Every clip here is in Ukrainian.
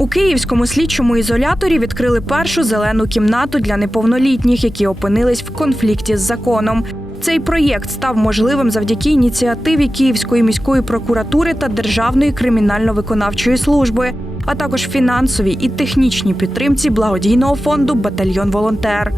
У київському слідчому ізоляторі відкрили першу зелену кімнату для неповнолітніх, які опинились в конфлікті з законом. Цей проєкт став можливим завдяки ініціативі Київської міської прокуратури та Державної кримінально-виконавчої служби, а також фінансовій і технічній підтримці благодійного фонду Батальйон Волонтер.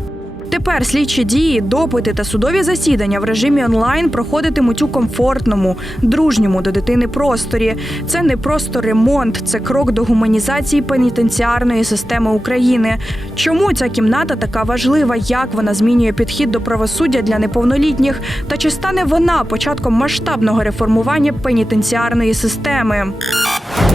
Тепер слідчі дії, допити та судові засідання в режимі онлайн проходитимуть у комфортному, дружньому до дитини просторі. Це не просто ремонт, це крок до гуманізації пенітенціарної системи України. Чому ця кімната така важлива? Як вона змінює підхід до правосуддя для неповнолітніх? Та чи стане вона початком масштабного реформування пенітенціарної системи?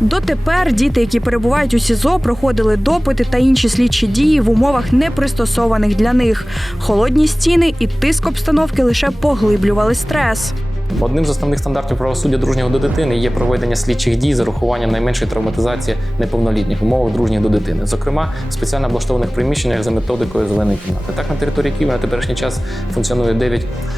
Дотепер діти, які перебувають у СІЗО, проходили допити та інші слідчі дії в умовах непристосованих для них. Холодні стіни і тиск обстановки лише поглиблювали стрес. Одним з основних стандартів правосуддя дружнього до дитини є проведення слідчих дій з урахуванням найменшої травматизації неповнолітніх в умовах дружніх до дитини, зокрема в спеціально облаштованих приміщеннях за методикою зеленої кімнати. Так, на території Києва на теперішній час функціонує 9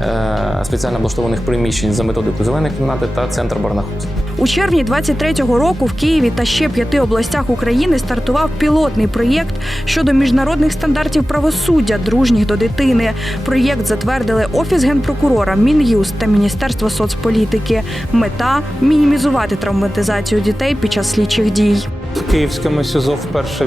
е, спеціально облаштованих приміщень за методикою зеленої кімнати та центр Барнахус. У червні 23-го року в Києві та ще п'яти областях України стартував пілотний проєкт щодо міжнародних стандартів правосуддя дружніх до дитини. Проєкт затвердили Офіс генпрокурора, Мін'юст та Міністерство соцполітики. Мета мінімізувати травматизацію дітей під час слідчих дій. В Київському СІЗО вперше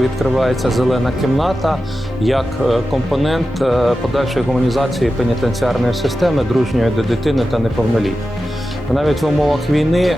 відкривається зелена кімната як е, компонент е, подальшої гуманізації пенітенціарної системи дружньої до дитини та неповнолітніх. Навіть в умовах війни е,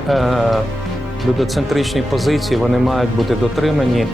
людоцентричні позиції вони мають бути дотримані,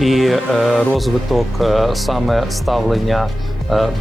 і е, розвиток е, саме ставлення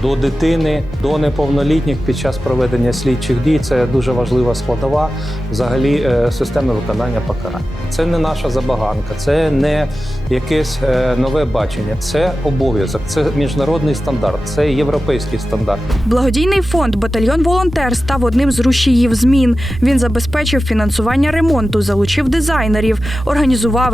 до дитини, до неповнолітніх під час проведення слідчих дій це дуже важлива складова взагалі е, системи виконання покарань. Це не наша забаганка, це не якесь е, нове бачення, це обов'язок, це міжнародний стандарт, це європейський стандарт. Благодійний фонд Батальйон Волонтер став одним з рушіїв змін. Він забезпечив фінансування ремонту, залучив дизайнерів, організував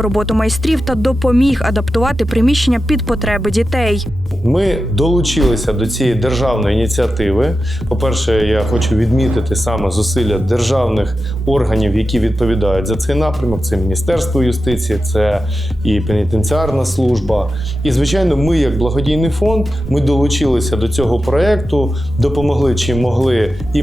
роботу майстрів та допоміг адаптувати приміщення під потреби дітей. Ми долучилися до цієї державної ініціативи. По-перше, я хочу відмітити саме зусилля державних органів, які відповідають за цей напрямок. Це Міністерство юстиції, це і пенітенціарна служба. І, звичайно, ми, як благодійний фонд, ми долучилися до цього проекту, допомогли чим могли і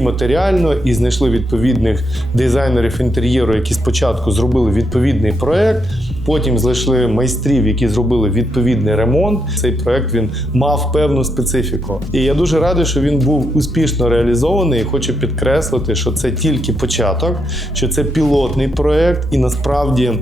матеріально, і знайшли відповідних дизайнерів інтер'єру, які спочатку зробили відповідний проект. Потім знайшли майстрів, які зробили відповідний ремонт. Цей проект він мав певну специфіку. І я дуже радий, що він був успішно реалізований. І хочу підкреслити, що це тільки початок, що це пілотний проект, і насправді.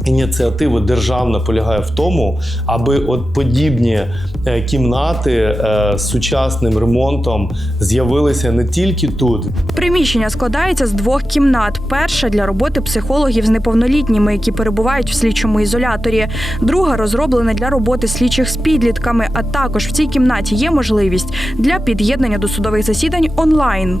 Ініціатива державна полягає в тому, аби от подібні е, кімнати е, з сучасним ремонтом з'явилися не тільки тут, Приміщення складається з двох кімнат: перша для роботи психологів з неповнолітніми, які перебувають в слідчому ізоляторі. Друга розроблена для роботи слідчих з підлітками. А також в цій кімнаті є можливість для під'єднання до судових засідань онлайн.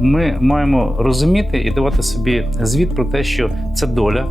Ми маємо розуміти і давати собі звіт про те, що це доля.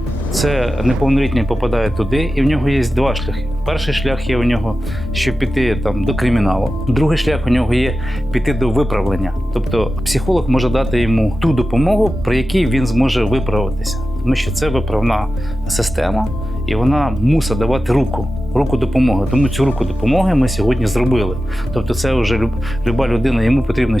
Це неповнолітній попадає туди, і в нього є два шляхи. Перший шлях є у нього, щоб піти там до криміналу. Другий шлях у нього є піти до виправлення. Тобто психолог може дати йому ту допомогу, при якій він зможе виправитися, тому що це виправна система, і вона мусить давати руку. Руку допомоги. Тому цю руку допомоги ми сьогодні зробили. Тобто, це вже люб, люба людина, йому потрібно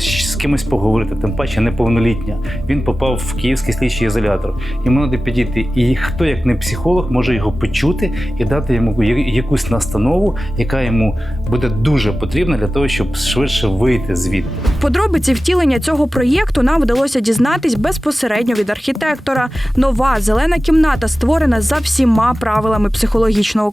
з кимось поговорити, тим паче неповнолітня. Він попав в київський слідчий ізолятор. Йому треба підійти. І хто, як не психолог, може його почути і дати йому якусь настанову, яка йому буде дуже потрібна для того, щоб швидше вийти звідти. Подробиці втілення цього проєкту нам вдалося дізнатись безпосередньо від архітектора. Нова зелена кімната створена за всіма правилами психологічного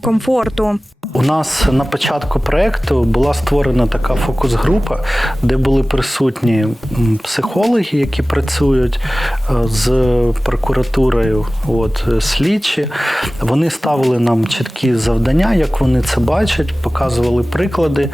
комфорту. У нас на початку проекту була створена така фокус-група, де були присутні психологи, які працюють е, з прокуратурою, от, е, слідчі. Вони ставили нам чіткі завдання, як вони це бачать, показували приклади.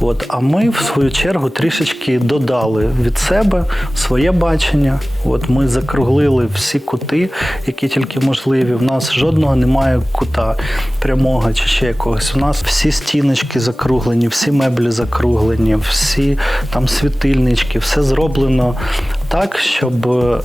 От, а ми, в свою чергу, трішечки додали від себе своє бачення. От, ми закруглили всі кути, які тільки можливі. В нас жодного немає кута прямого чи ще якогось. У нас всі стіночки закруглені, всі меблі закруглені, всі там світильнички, все зроблено так, щоб е,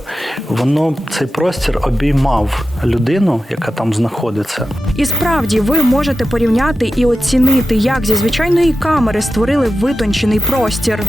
воно цей простір обіймав людину, яка там знаходиться. І справді ви можете порівняти і оцінити, як зі звичайної камери створили витончений простір.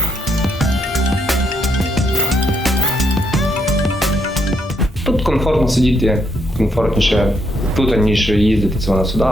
Тут комфортно сидіти, комфортніше тут, ніж їздити це сюди,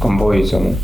в конвої цьому.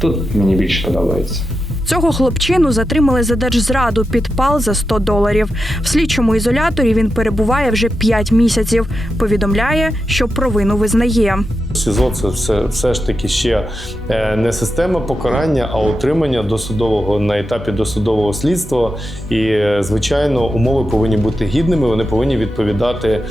Тут мені більше подобається. Цього хлопчину затримали за держзраду підпал за 100 доларів. В слідчому ізоляторі він перебуває вже 5 місяців. Повідомляє, що провину визнає. СІЗО це все, все ж таки ще е, не система покарання, а утримання досудового на етапі досудового слідства. І, е, звичайно, умови повинні бути гідними, вони повинні відповідати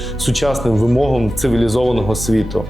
сучасним вимогам цивілізованого світу.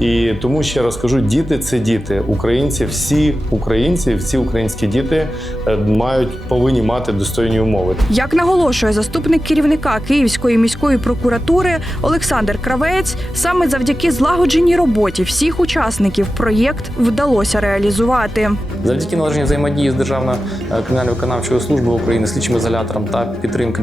І тому ще раз кажу: діти це діти. Українці, всі українці, всі українські діти е, мають повинні мати достойні умови. Як наголошує заступник керівника Київської міської прокуратури Олександр Кравець, саме завдяки злагодженій роботі всіх учасників проєкт вдалося реалізувати. Завдяки належній взаємодії з Державною е, кримінально-виконавчою службою України, слідчим ізолятором та підтримки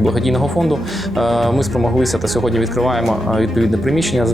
благодійного фонду е, ми спромоглися та сьогодні відкриваємо е, відповідне приміщення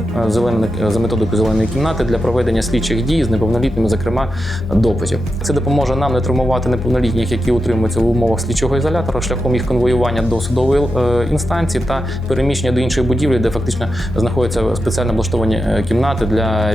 за методикою зеленої кімнати для проведення слідчих дій з неповнолітніми, зокрема допитів. Це допоможе нам не травмувати неповнолітніх, які утримуються в умовах слідчого ізолятора, шляхом їх конвоювання до судової інстанції та переміщення до іншої будівлі, де фактично знаходяться спеціально облаштовані кімнати для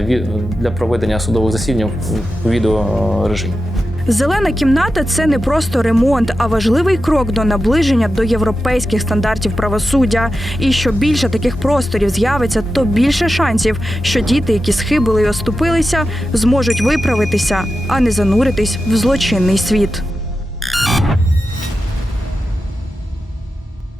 для проведення судових засідань в- відеорежимі. Зелена кімната це не просто ремонт, а важливий крок до наближення до європейських стандартів правосуддя. І що більше таких просторів з'явиться, то більше шансів, що діти, які схибили і оступилися, зможуть виправитися, а не зануритись в злочинний світ.